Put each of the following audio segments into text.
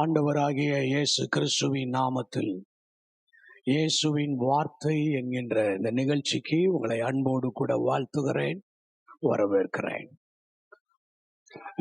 ஆண்டவராகிய இயேசு கிறிஸ்துவின் நாமத்தில். இயேசுவின் வார்த்தை என்கின்ற இந்த நிகழ்ச்சிக்கு உங்களை அன்போடு கூட வாழ்த்துகிறேன் வரவேற்கிறேன்.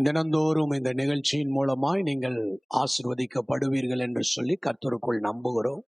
தினந்தோறும் இந்த நிகழ்ச்சியின் மூலமாய் நீங்கள் ஆசிர்வதிக்கப்படுவீர்கள் என்று சொல்லி கத்தருக்குள் நம்புகிறோம்.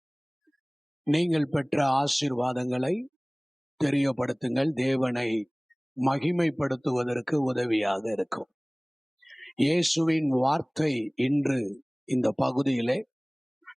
நீங்கள் பெற்ற ஆசீர்வாதங்களை தெரியப்படுத்துங்கள் தேவனை மகிமைப்படுத்துவதற்கு உதவியாக இருக்கும். இயேசுவின் வார்த்தை இன்று இந்த பகுதியிலே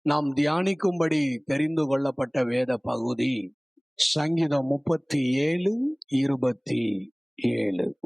நாம் தியானிக்கும்படி தெரிந்து கொள்ளப்பட்ட வேத பகுதி சங்கீதம் முப்பத்தி ஏழு இருபத்தி ஏழு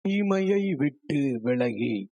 தீமையை விட்டு விலகி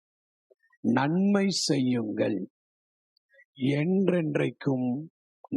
நன்மை செய்யுங்கள் என்றென்றைக்கும்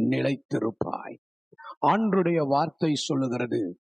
நிலைத்திருப்பாய். ஆண்டுடைய வார்த்தை சொல்லுகிறது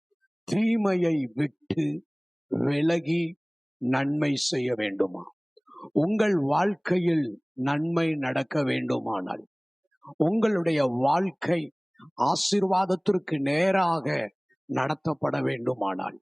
தீமையை விட்டு விலகி நன்மை செய்ய வேண்டுமா? உங்கள் வாழ்க்கையில் நன்மை நடக்க வேண்டுமானால் உங்களுடைய வாழ்க்கை ஆசீர்வாதத்திற்கு நேராக நடத்தப்பட வேண்டுமானால்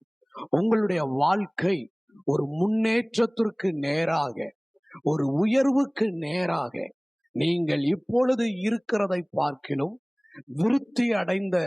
உங்களுடைய வாழ்க்கை ஒரு முன்னேற்றத்திற்கு நேராக ஒரு உயர்வுக்கு நேராக நீங்கள் இப்பொழுது இருக்கிறதை பார்க்கிலும் விருத்தி அடைந்த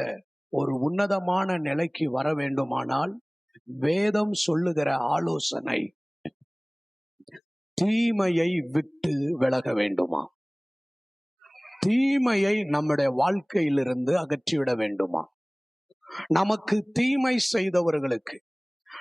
ஒரு உன்னதமான நிலைக்கு வர வேண்டுமானால் வேதம் சொல்லுகிற ஆலோசனை தீமையை விட்டு விலக வேண்டுமா? தீமையை நம்முடைய வாழ்க்கையிலிருந்து அகற்றிவிட வேண்டுமா? நமக்கு தீமை செய்தவர்களுக்கு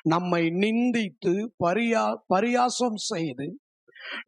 நம்மை நிந்தித்து பரியா பரியாசம் செய்து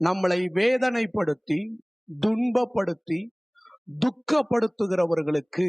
நம்மளை வேதனைப்படுத்தி துன்பப்படுத்தி துக்கப்படுத்துகிறவர்களுக்கு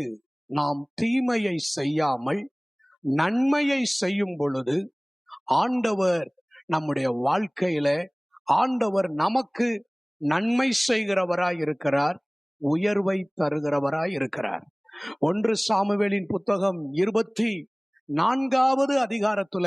நாம் தீமையை செய்யாமல் நன்மையை செய்யும் பொழுது ஆண்டவர் நம்முடைய வாழ்க்கையில ஆண்டவர் நமக்கு நன்மை செய்கிறவராய் இருக்கிறார் உயர்வை தருகிறவராய் இருக்கிறார். ஒன்று சாமுவேலின் புத்தகம் இருபத்தி நான்காவது அதிகாரத்துல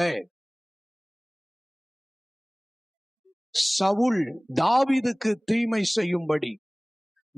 சவுல் தாவீதுக்கு தீமை செய்யும்படி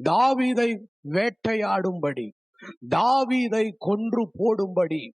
தாவீதை வேட்டையாடும்படி தாவீதை கொன்று போடும்படி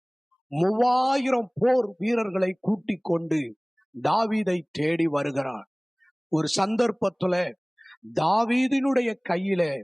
மூவாயிரம் போர் வீரர்களை கூட்டிக் கொண்டு தாவீதை தேடி வருகிறார் ஒரு சந்தர்ப்பத்துல தாவீதினுடைய கையில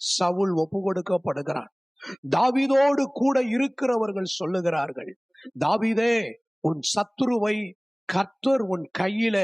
சவுல் ஒப்பு கொடுக்கப்படுகிறான் தாவீதோடு கூட இருக்கிறவர்கள் சொல்லுகிறார்கள் தாவீதே உன் சத்துருவை கர்த்தர் உன் கையில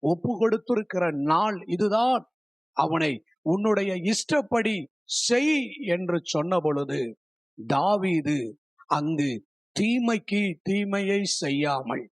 ஒப்பு கொடுத்திருக்கிற நாள் இதுதான். அவனை உன்னுடைய இஷ்டப்படி செய் என்று சொன்ன பொழுது தாவீது அங்கு தீமைக்கு தீமையை செய்யாமல்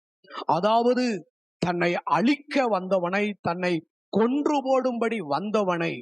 அதாவது தன்னை அழிக்க வந்தவனை தன்னை கொன்று போடும்படி வந்தவனை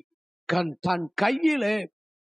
கண் தன் கையிலே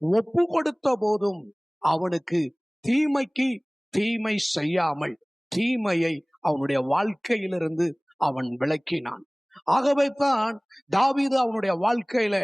ஒப்பு கொடுத்த போதும் அவனுக்கு தீமைக்கு தீமை செய்யாமல் தீமையை அவனுடைய வாழ்க்கையிலிருந்து அவன் விளக்கினான். ஆகவே தான் தாவீது அவனுடைய வாழ்க்கையில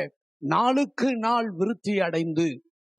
நாளுக்கு நாள் விருத்தி அடைந்து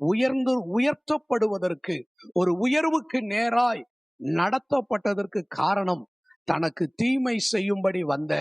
உயர்ந்து உயர்த்தப்படுவதற்கு ஒரு உயர்வுக்கு நேராய் நடத்தப்பட்டதற்கு காரணம் தனக்கு தீமை செய்யும்படி வந்த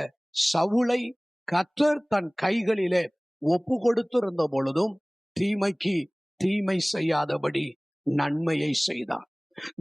சவுளை கற்றர் தன் கைகளிலே ஒப்பு கொடுத்திருந்த பொழுதும் தீமைக்கு தீமை செய்யாதபடி நன்மையை செய்தார்.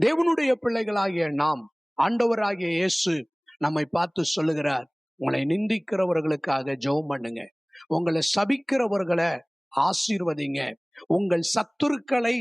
தேவனுடைய பிள்ளைகளாகிய நாம் ஆண்டவராகிய இயேசு நம்மை பார்த்து சொல்லுகிறார் உங்களை நிந்திக்கிறவர்களுக்காக ஜெபம் பண்ணுங்க. உங்களை சபிக்கிறவர்களை ஆசீர்வதிங்க. உங்கள் சத்துருக்களை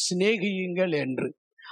சிநேகியுங்கள் என்று.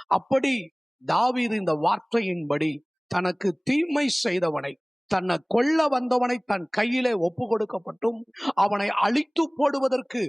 அப்படி தாவீது இந்த வார்த்தையின்படி தனக்கு தீமை செய்தவனை தன்னை கொல்ல வந்தவனை தன் கையிலே ஒப்பு கொடுக்கப்பட்டும் அவனை அழித்து போடுவதற்கு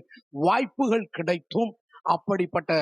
வாய்ப்புகள் கிடைத்தும் அப்படிப்பட்ட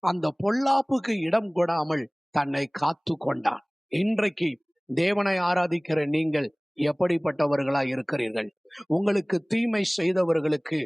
அந்த பொல்லாப்புக்கு இடம் கொடாமல் தன்னை காத்து கொண்டான். இன்றைக்கு தேவனை ஆராதிக்கிற நீங்கள் எப்படிப்பட்டவர்களா இருக்கிறீர்கள்? உங்களுக்கு தீமை செய்தவர்களுக்கு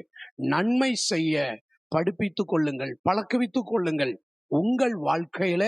நன்மை செய்ய படிப்பித்துக் கொள்ளுங்கள் பழக்குவித்துக் கொள்ளுங்கள். உங்கள் வாழ்க்கையில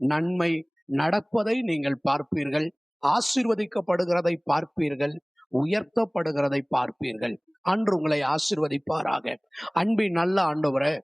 நன்மை நடப்பதை நீங்கள் பார்ப்பீர்கள் ஆசிர்வதிக்கப்படுகிறதை பார்ப்பீர்கள் உயர்த்தப்படுகிறதை பார்ப்பீர்கள். அன்று உங்களை ஆசிர்வதிப்பாராக. அன்பின் நல்ல ஆண்டவரை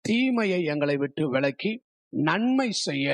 தீமையை எங்களை விட்டு விலக்கி நன்மை செய்ய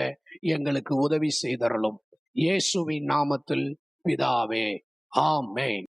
எங்களுக்கு உதவி செய்தரலும் இயேசுவின் நாமத்தில் பிதாவே ஆமேன்.